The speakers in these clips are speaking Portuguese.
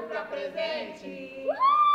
pra presente. Uhul!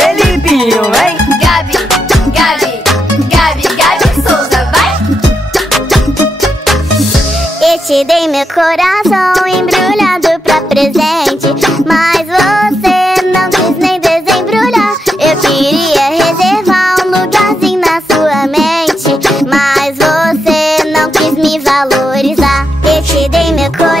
Te dei meu coração embrulhado pra presente Mas você não quis nem desembrulhar. Eu queria reservar um lugarzinho na sua mente Mas você não quis me valorizar. Eu te dei meu coração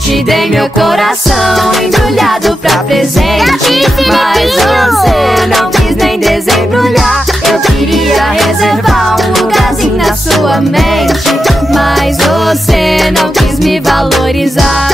te dei meu coração embrulhado pra presente Mas você não quis nem desembrulhar Eu queria reservar um lugarzinho na sua mente Mas você não quis me valorizar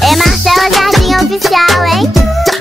É Marcela Jardim Oficial, hein?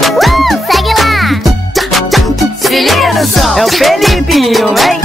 Uh, segue lá! Se liga no som É o Felipinho, vem!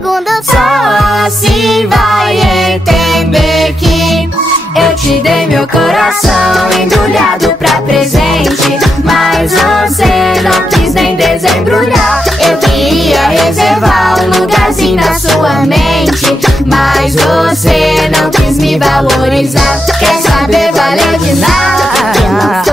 Segundo Só assim vai entender que eu te dei meu coração embrulhado pra presente, mas você não quis nem desembrulhar. Eu queria reservar um lugarzinho na sua mente, mas você não quis me valorizar. Quer saber valeu de nada?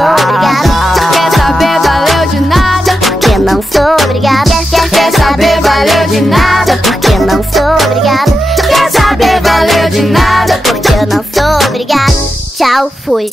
não sou obrigada. Quer, quer, saber, valeu de nada, porque eu não sou obrigada. Quer saber, valeu de nada, porque eu não sou obrigada. Tchau, fui.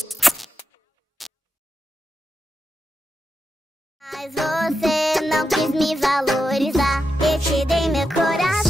Mas você não quis me valorizar. Eu te dei meu coração.